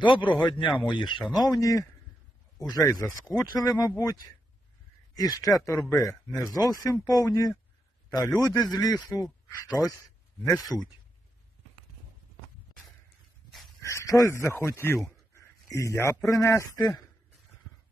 Доброго дня, мої шановні. Уже й заскучили, мабуть. І ще торби не зовсім повні, та люди з лісу щось несуть. Щось захотів і я принести,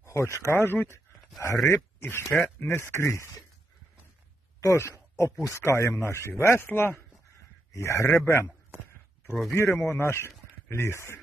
хоч кажуть, гриб іще не скрізь. Тож опускаємо наші весла і гребем. Провіримо наш ліс.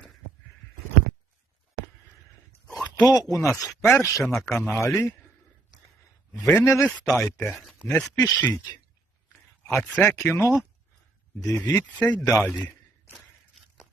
Хто у нас вперше на каналі, ви не листайте, не спішіть. А це кіно дивіться й далі.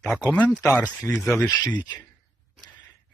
Та коментар свій залишіть.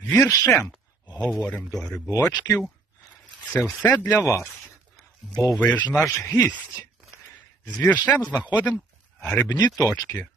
Віршем говорим до грибочків. Це все для вас, бо ви ж наш гість. З віршем знаходимо грибні точки.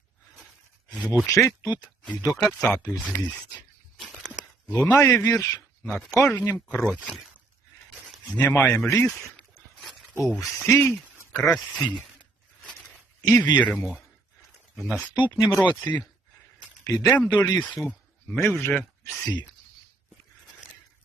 Звучить тут і до кацапів злість. Лунає вірш на кожнім кроці. Знімаємо ліс у всій красі. І віримо, в наступнім році підемо до лісу ми вже всі.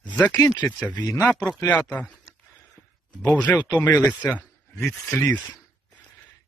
Закінчиться війна проклята, бо вже втомилися від сліз.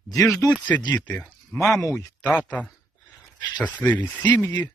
Діждуться діти, маму й тата, щасливі сім'ї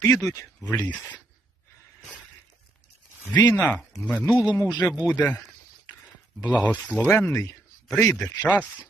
підуть в ліс. Війна в минулому вже буде, благословенний прийде час.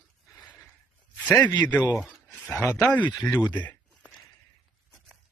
Це відео згадають люди,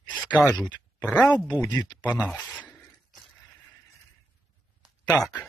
скажуть, прав був дід Панас. Так,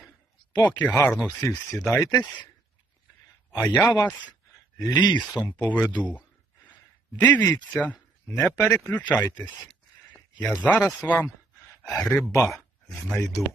поки гарно всі сідайтесь, а я вас лісом поведу. Дивіться, не переключайтесь. Я зараз вам гриба знайду.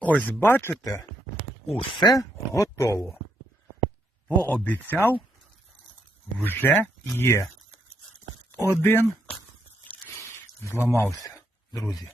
Ось бачите, усе готово. Пообіцяв, вже є. Один зламався, друзі.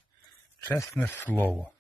Чесне слово.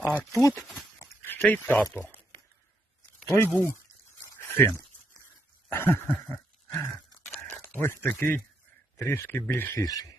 А тут ще й тато. Той був син. Ось такий трішки більшіший.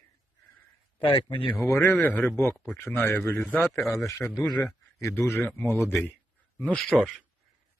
Так як мені говорили, грибок починає вилізати, але ще дуже і дуже молодий. Ну що ж,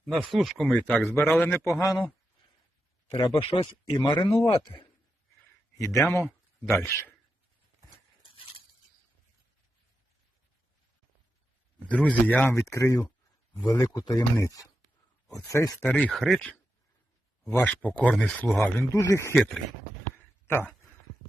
на сушку ми і так збирали непогано. Треба щось і маринувати. Йдемо далі. Друзі, я вам відкрию велику таємницю. Оцей старий хрич, ваш покорний слуга, він дуже хитрий. Так,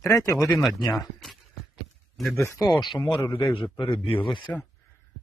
третя година дня. Не без того, що море людей вже перебіглося.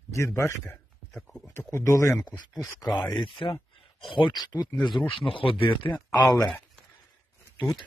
Дід, бачите, таку, таку долинку спускається, хоч тут незручно ходити, але тут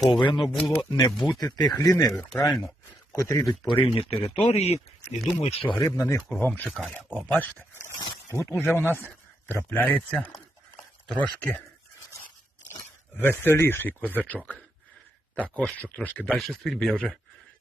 повинно було не бути тих лінивих, правильно? Котрі йдуть по рівній території і думають, що гриб на них кругом чекає. О, бачите? Тут уже у нас трапляється трошки веселіший козачок. Так, кошечок трошки далі стоїть, бо я вже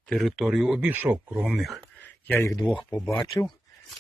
територію обійшов кругом них. Я їх двох побачив.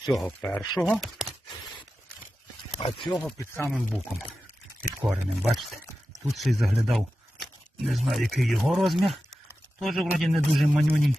Цього першого, а цього під самим буком, під коренем. Бачите? Тут ще й заглядав, не знаю, який його розмір. Теж вроді не дуже манюній.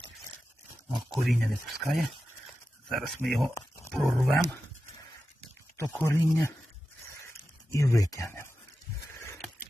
О, коріння не пускає. Зараз ми його прорвемо, то коріння і витягнемо.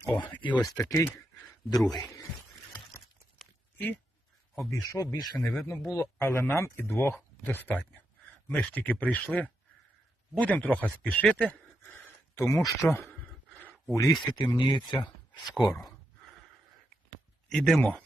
О, і ось такий другий. І обійшов, більше не видно було, але нам і двох достатньо. Ми ж тільки прийшли. Будемо трохи спішити, тому що у лісі темніється скоро. Ідемо.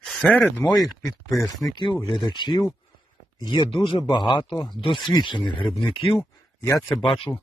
Серед моїх підписників, глядачів є дуже багато досвідчених грибників. Я це бачу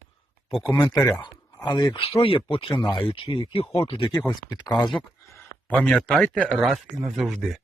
по коментарях. Але якщо є починаючі, які хочуть якихось підказок, пам'ятайте раз і назавжди.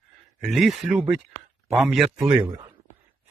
Ліс любить пам'ятливих.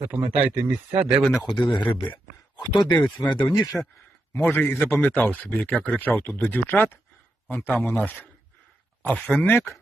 Запам'ятайте місця, де ви знаходили гриби. Хто дивиться мене давніше, може і запам'ятав собі, як я кричав тут до дівчат. Вон там у нас афеник.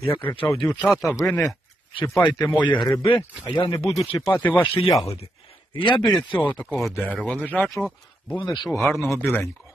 Я кричав, дівчата, ви не чіпайте мої гриби, а я не буду чіпати ваші ягоди. І я біля цього такого дерева лежачого був знайшов гарного біленького.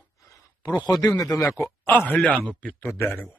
Проходив недалеко, а глянув під то дерево.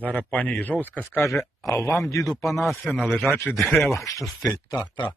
Зараз пані Іжовська скаже, а вам, діду Панасе, на лежачі дерева щастить. Та, та.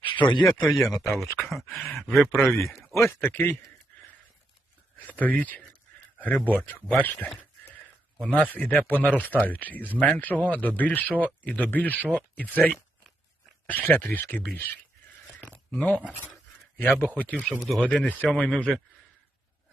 Що є, то є, Наталочко. Ви праві. Ось такий стоїть грибочок. Бачите? У нас іде по наростаючій. З меншого до більшого і до більшого, і цей ще трішки більший. Ну, я би хотів, щоб до години сьомої ми вже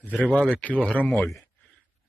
зривали кілограмові.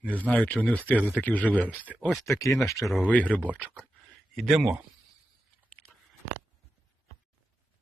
Не знаю, чи вони встигли такі вже вирости. Ось такий наш черговий грибочок. Йдемо.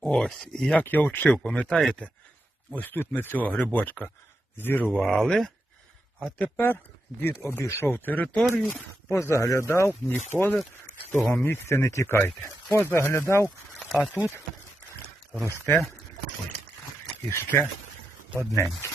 Ось, і як я вчив, пам'ятаєте? Ось тут ми цього грибочка зірвали, а тепер дід обійшов територію, позаглядав, ніколи з того місця не тікайте. Позаглядав, а тут росте ой, іще одненький.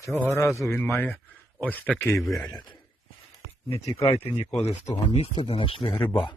Цього разу він має ось такий вигляд. Не тікайте ніколи з того місця, де знайшли гриба.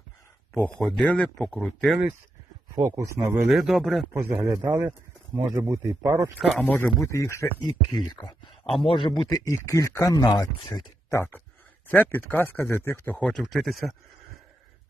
Походили, покрутились, фокус навели добре, позаглядали. Може бути і парочка, а може бути їх ще і кілька. А може бути і кільканадцять. Так, це підказка для тих, хто хоче вчитися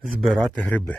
збирати гриби.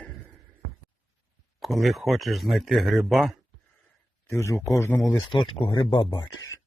Коли хочеш знайти гриба, ти вже в кожному листочку гриба бачиш.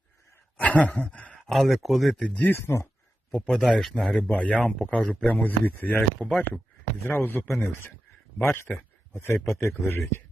Але коли ти дійсно попадаєш на гриба, я вам покажу прямо звідси. Я їх побачив і зразу зупинився. Бачите, оцей патик лежить.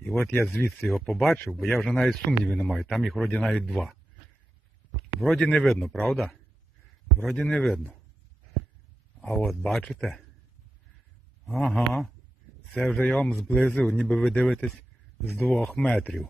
І от я звідси його побачив, бо я вже навіть сумнівів не маю. Там їх вроді навіть два. Вроді не видно, правда? Вроді не видно. А от бачите? Ага. Це вже я вам зблизив, ніби ви дивитесь з двох метрів.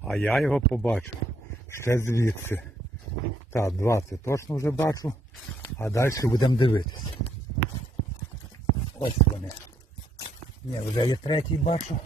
А я його побачив ще звідси. Так, два це точно вже бачу. А далі будемо дивитися. Ось вони. Ні, вже є третій бачу,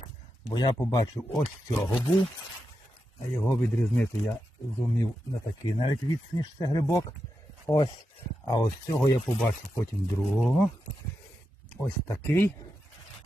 бо я побачив ось цього був. А його відрізнити я зумів на такий навіть відстані, що це грибок. Ось. А ось цього я побачив потім другого. Ось такий.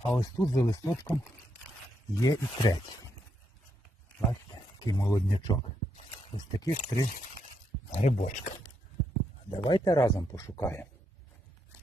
А ось тут за листочком є і третій. Бачите, який молоднячок. Ось таких три грибочка. Давайте разом пошукаємо.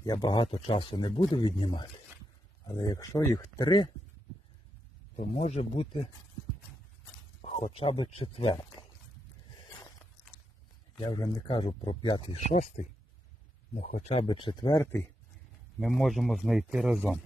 Я багато часу не буду віднімати, але якщо їх три, то може бути хоча б четвертий. Я вже не кажу про п'ятий, шостий, але хоча б четвертий ми можемо знайти разом.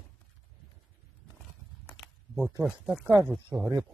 Бо щось так кажуть, що гриб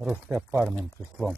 росте парним числом.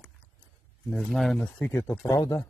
Не знаю наскільки то правда.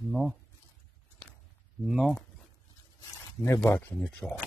Но, но не бачу нічого.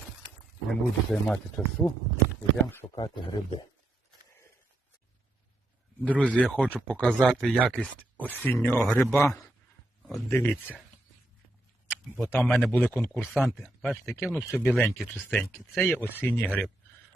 Не буду займати часу, йдемо шукати гриби. Друзі, я хочу показати якість осіннього гриба. От дивіться. Бо там в мене були конкурсанти. Бачите, яке воно все біленьке, чистеньке. Це є осінній гриб.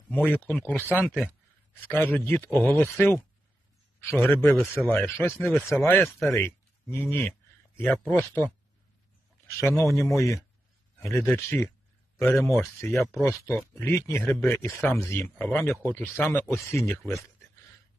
Мої конкурсанти скажуть, дід оголосив, що гриби висилає. Щось не висилає старий. Ні-ні. Я просто, шановні мої глядачі, переможці, я просто літні гриби і сам з'їм, а вам я хочу саме осінніх вислати.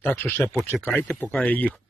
Так що ще почекайте, поки я їх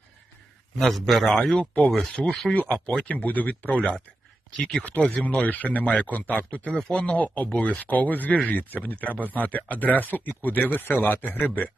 назбираю, повисушую, а потім буду відправляти. Тільки хто зі мною ще не має контакту телефонного, обов'язково зв'яжіться. Мені треба знати адресу і куди висилати гриби.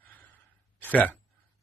Все,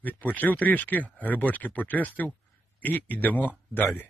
відпочив трішки, грибочки почистив і йдемо далі.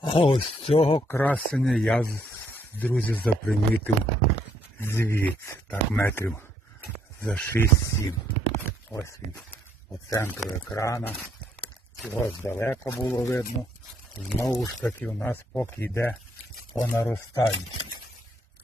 А ось цього красення я, друзі, запримітив звідси, так метрів за 6-7. Ось він по центру екрана. Його здалека було видно. Знову ж таки у нас поки йде по наростанню.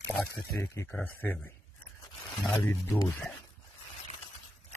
Бачите, який красивий. Навіть дуже.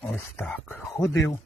Ось так. Ходив.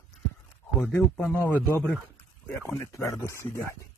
Ходив, панове, добрих, як вони твердо сидять.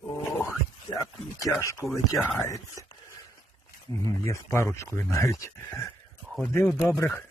Ох, як тяжко витягається. Є з парочкою навіть. Ходив добрих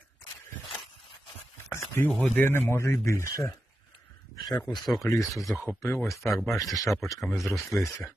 з півгодини, може і більше. Ще кусок лісу захопив, ось так, бачите, шапочками зрослися.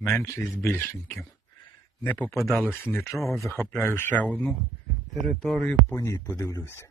Менший з більшеньким. Не попадалося нічого, захопляю ще одну територію, по ній подивлюся.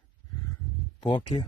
Поки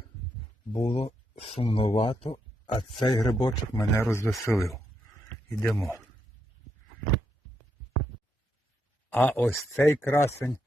було сумновато, а цей грибочок мене розвеселив. Йдемо. А ось цей красень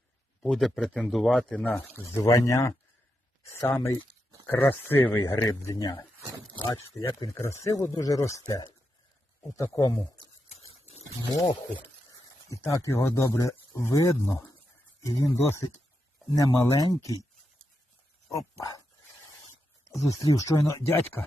буде претендувати на звання самий красивий гриб дня. Бачите, як він красиво дуже росте у такому моху. І так його добре видно. І він досить немаленький. Опа. Зустрів щойно дядька.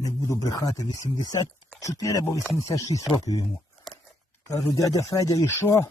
Не буду брехати 84 або 86 років йому. Кажу, дядя Федя, і що?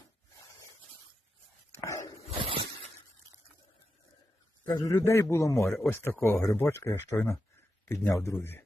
Кажу, людей було море. Ось такого грибочка я щойно підняв, друзі.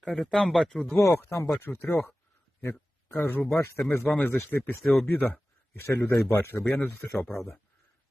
Каже, там бачу двох, там бачу трьох. Я кажу, бачите, ми з вами зайшли після обіду і ще людей бачили, бо я не зустрічав, правда.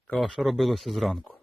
Кажу, що робилося зранку.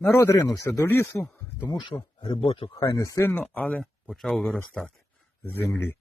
Народ ринувся до лісу, тому що грибочок хай не сильно, але почав виростати з землі.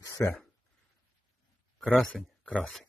Все. Красень, красень.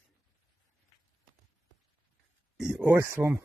І ось вам,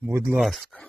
будь ласка,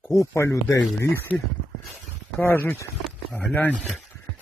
купа людей в лісі кажуть, гляньте,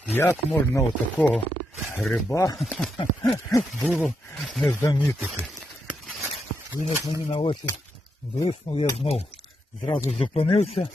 як можна отакого гриба було не замітити. Він от мені на очі блиснув, я знов зразу зупинився,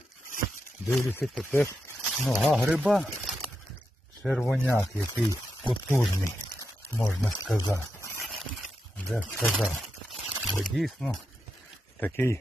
дивлюся, то теж нога гриба, червоняк, який потужний, можна сказати. Вже сказав. Бо дійсно такий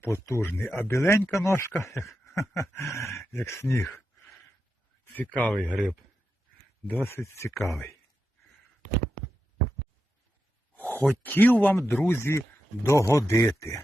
потужний. А біленька ножка, як, як сніг. Цікавий гриб. Досить цікавий. Хотів вам, друзі, догодити.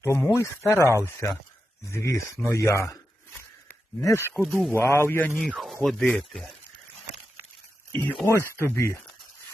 Тому й старався, звісно, я. Не шкодував я ніг ходити. І ось тобі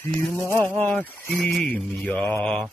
ціла сім'я.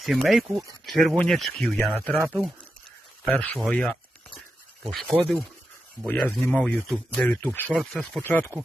Сімейку червонячків я натрапив. Першого я пошкодив, бо я знімав YouTube, де YouTube шорт спочатку,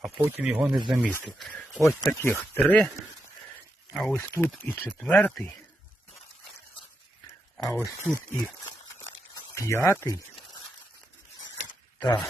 а потім його не замістив. Ось таких три. А ось тут і четвертий. А ось тут і п'ятий. Та,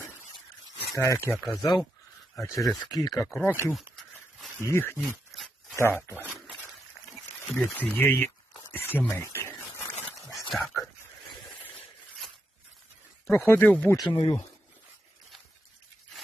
так як я казав, а через кілька кроків їхній тато для цієї сімейки. Ось так. Проходив бучиною,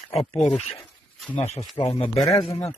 а поруч наша славна березина,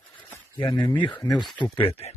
я не міг не вступити.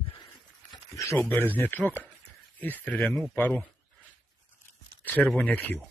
Пішов березнячок і стрілянув пару червоняків.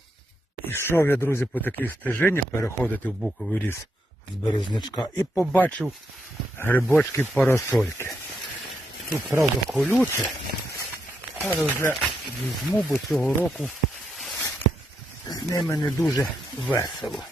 Ішов я, друзі, по такій стежині переходити в буковий ліс з березнячка і побачив грибочки парасольки. Тут, правда, колюче, але вже візьму, бо цього року з ними не дуже весело.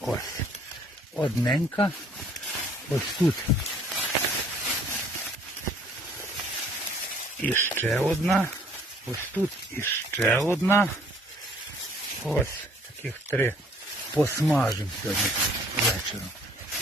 Ось. Одненька. Ось тут. І ще одна. Ось тут іще одна. Ось таких три посмажимо сьогодні вечором.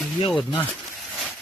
І є одна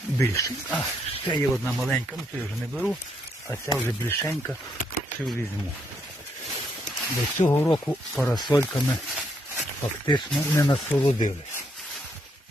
більшенька. А, ще є одна маленька, ну то я вже не беру, а ця вже більшенька, цю візьму. До цього року парасольками фактично не насолодились.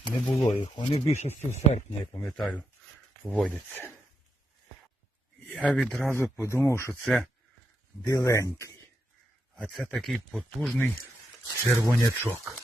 Не було їх. Вони більшості в серпні, я пам'ятаю, водяться. Я відразу подумав, що це біленький. А це такий потужний червонячок.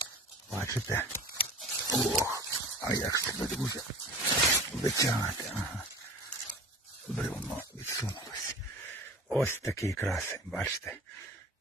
Бачите? Ох, а як ж тебе, друзі, витягати. Ага. Бревно відсунулось. Ось такий красень, бачите?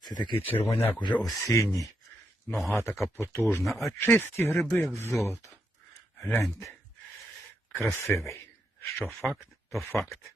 Це такий червоняк уже осінній. Нога така потужна, а чисті гриби, як золото. Гляньте. Красивий. Що факт, то факт.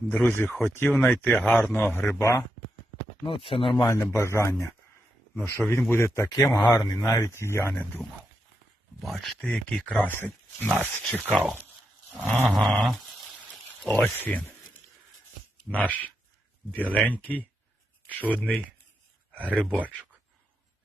Друзі, хотів знайти гарного гриба. Ну, це нормальне бажання. Ну, що він буде таким гарний, навіть і я не думав. Бачите, який красень нас чекав. Ага. Ось він. Наш біленький, чудний грибочок.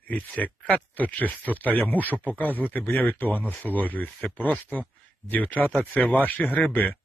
Дивіться, яка то чистота. Я мушу показувати, бо я від того насолоджуюсь. Це просто, дівчата, це ваші гриби,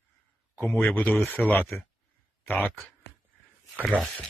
кому я буду висилати. Так, красень.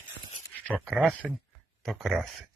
Що красень, то красень.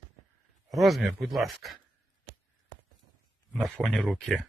Розмір, будь ласка, на фоні руки.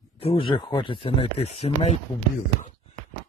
Дуже хочеться знайти сімейку білих,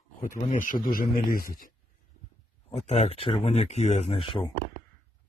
хоч вони ще дуже не лізуть. Отак червоняків я знайшов.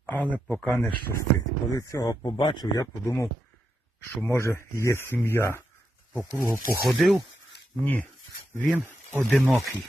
Але поки не щастить. Коли цього побачив, я подумав, що може є сім'я. По кругу походив. Ні, він одинокий.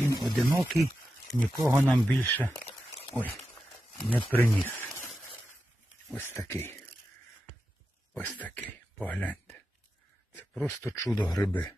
Він одинокий, нікого нам більше ой, не приніс. Ось такий. Ось такий. Погляньте. Це просто чудо гриби.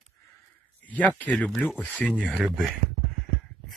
Як я люблю осінні гриби.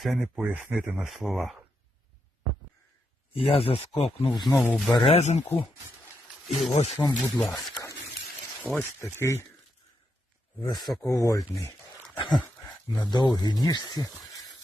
Це не пояснити на словах. Я заскокнув знову березинку. І ось вам, будь ласка. Ось такий високовольтний. На довгій ніжці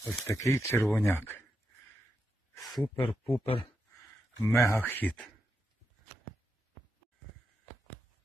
ось такий червоняк. Супер-пупер мега-хіт.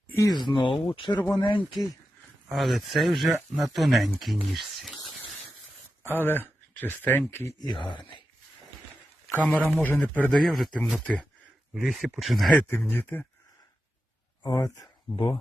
І знову червоненький, але цей вже на тоненькій ніжці. Але чистенький і гарний. Камера може не передає вже темноти. В лісі починає темніти. От, бо,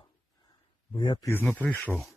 бо я пізно прийшов.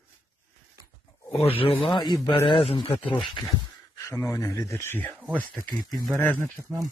Ожила і березинка трошки, шановні глядачі. Ось такий підберезничок нам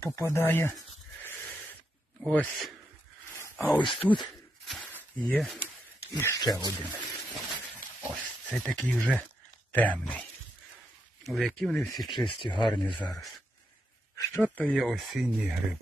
попадає. Ось. А ось тут є іще один. Ось цей такий вже темний. Але які вони всі чисті, гарні зараз. Що то є осінній гриб?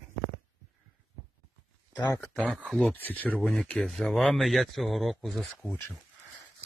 Так, так, хлопці червоняки, за вами я цього року заскучив.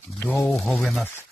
Довго ви нас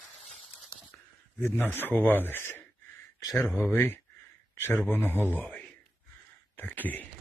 від нас ховалися. Черговий червоноголовий. Такий.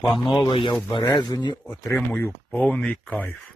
Панове, я в березині отримую повний кайф.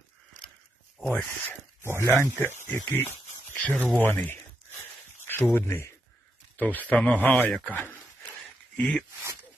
Ось, погляньте, який червоний, чудний, товста нога яка. І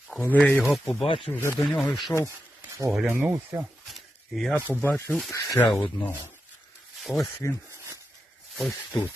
коли я його побачив, вже до нього йшов, оглянувся, і я побачив ще одного. Ось він, ось тут.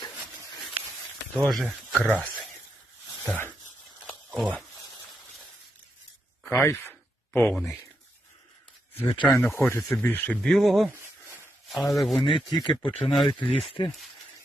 Тоже красень. Так. О. Кайф повний. Звичайно, хочеться більше білого, але вони тільки починають лізти.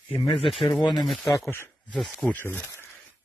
І ми за червоними також заскучили.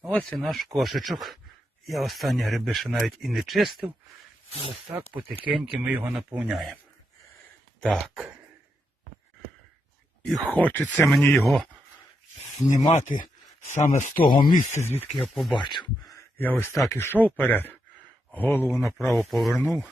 Ось і наш кошечок. Я останні гриби ще навіть і не чистив. Ось так потихеньку ми його наповняємо. Так. І хочеться мені його знімати саме з того місця, звідки я побачив. Я ось так ішов вперед, голову направо повернув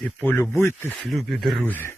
і полюбуйтесь, любі друзі.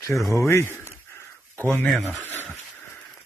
Черговий конина.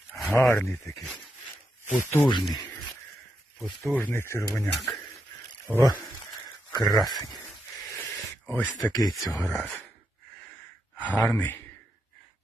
Гарний такий, потужний, потужний червоняк. О, красень. Ось такий цього разу. Гарний,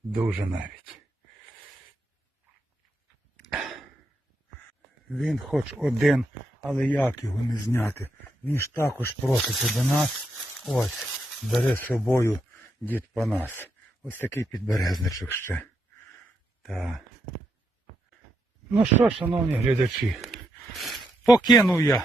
дуже навіть. Він хоч один, але як його не зняти? Він ж також проситься до нас. Ось, бере з собою дід Панас. Ось такий підберезничок ще. Так. Ну що, шановні глядачі, покинув я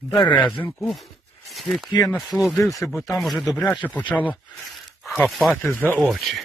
березинку, який я насолодився, бо там уже добряче почало хапати за очі.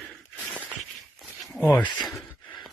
Ось.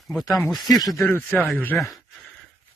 Бо там густіше деревця і вже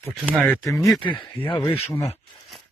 починає темніти. Я вийшов на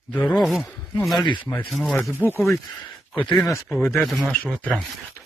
дорогу, ну на ліс мається на увазі буковий, котрий нас поведе до нашого транспорту.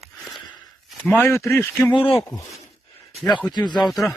Маю трішки мороку. Я хотів завтра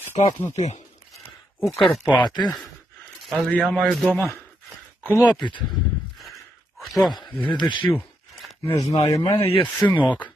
скакнути у Карпати, але я маю вдома клопіт. Хто з глядачів не знає, в мене є синок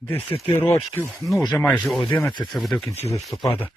10 років, ну вже майже 11, це буде в кінці листопада.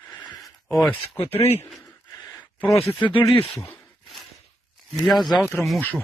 Ось, котрий проситься до лісу. І я завтра мушу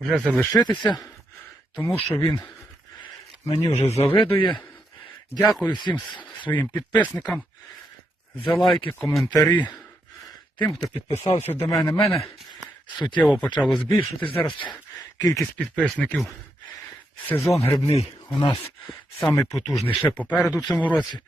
вже залишитися, тому що він мені вже завидує. Дякую всім своїм підписникам за лайки, коментарі. Тим, хто підписався до мене. Мене суттєво почало збільшуватись зараз кількість підписників. Сезон грибний у нас самий ще попереду в цьому році.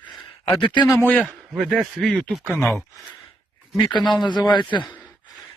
А дитина моя веде свій YouTube канал. Мій канал називається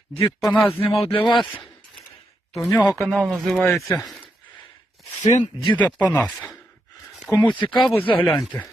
Дід Панас знімав для вас, то в нього канал називається Син Діда Панаса. кому цікаво, загляньте.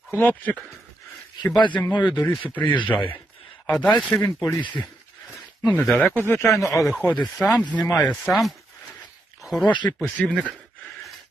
Хлопчик хіба зі мною до лісу приїжджає. А далі він по лісі. Ну, недалеко, звичайно, але ходить сам, знімає сам. Хороший посібник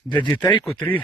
для дітей, котрі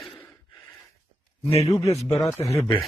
не люблять збирати гриби.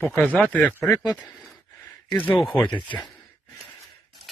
Показати, як приклад, і заохотяться.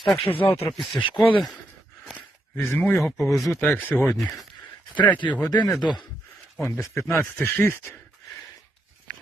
Так що завтра після школи візьму його, повезу так, як сьогодні. З 3 години до он, без 15.06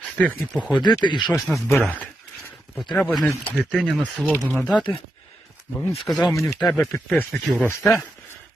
встиг і походити, і щось назбирати. Бо треба не дитині насолоду надати, бо він сказав мені, в тебе підписників росте,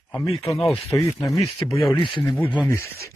а мій канал стоїть на місці, бо я в лісі не був два місяці.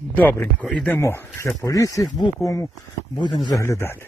Добренько, йдемо ще по лісі буковому, будемо заглядати.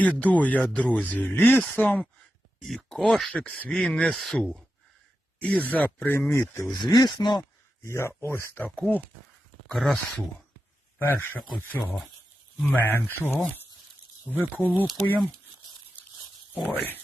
Іду я, друзі, лісом і кошик свій несу. І запримітив, звісно, я ось таку красу. Перше оцього меншого виколупуємо. Ой,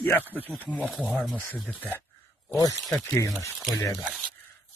як ви тут в моху гарно сидите. Ось такий наш колега.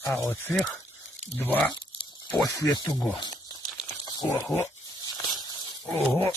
А оцих два посвятого. Ого, ого,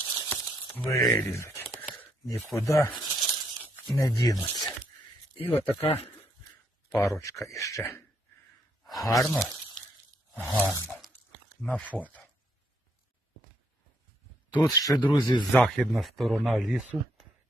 вилізуть. Нікуди не дінуться. І отака парочка іще. Гарно, гарно. На фото. Тут ще, друзі, західна сторона лісу,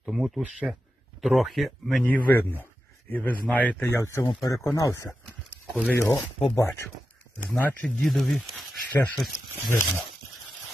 тому тут ще трохи мені видно. І ви знаєте, я в цьому переконався, коли його побачив. Значить, дідові ще щось видно.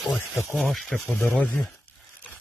Ось такого ще по дорозі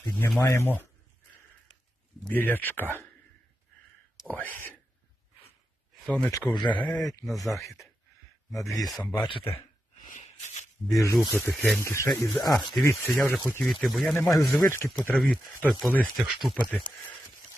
піднімаємо білячка. Ось. Сонечко вже геть на захід над лісом, бачите? Біжу потихеньку ще і... А, дивіться, я вже хотів йти, бо я не маю звички по траві, той по листях щупати.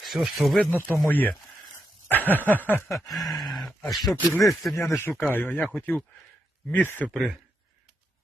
Все, що видно, то моє. А що під листям я не шукаю. А я хотів місце при...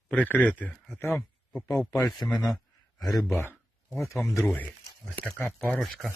прикрити, а там попав пальцями на гриба. От вам другий. Ось така парочка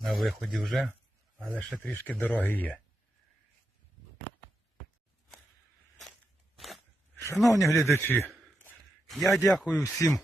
на виході вже, але ще трішки дороги є. Шановні глядачі, я дякую всім,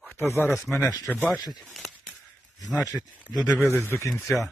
хто зараз мене ще бачить. Значить, додивились до кінця.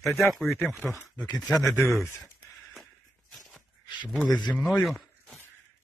Та дякую тим, хто до кінця не дивився. Що були зі мною.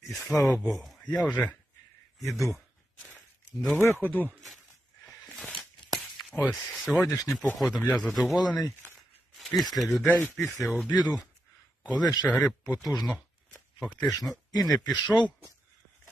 І слава Богу. Я вже йду до виходу. Ось сьогоднішнім походом я задоволений. Після людей, після обіду, коли ще гриб потужно фактично і не пішов,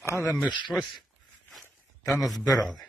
але ми щось та назбирали.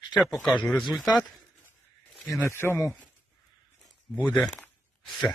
Ще покажу результат, і на цьому буде все.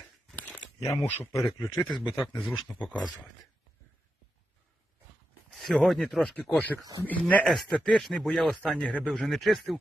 Я мушу переключитись, бо так незручно показувати. Сьогодні трошки кошик не естетичний, бо я останні гриби вже не чистив.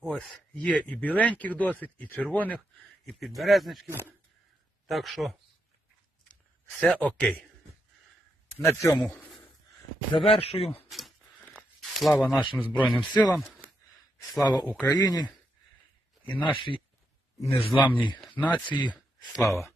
Ось є і біленьких досить, і червоних, і підберезничків. Так що все окей. На цьому завершую. Слава нашим Збройним силам, слава Україні і нашій незламній нації. Слава!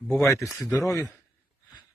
Бувайте всі здорові!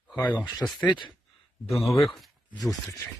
Хай вам щастить! До нових зустрічей!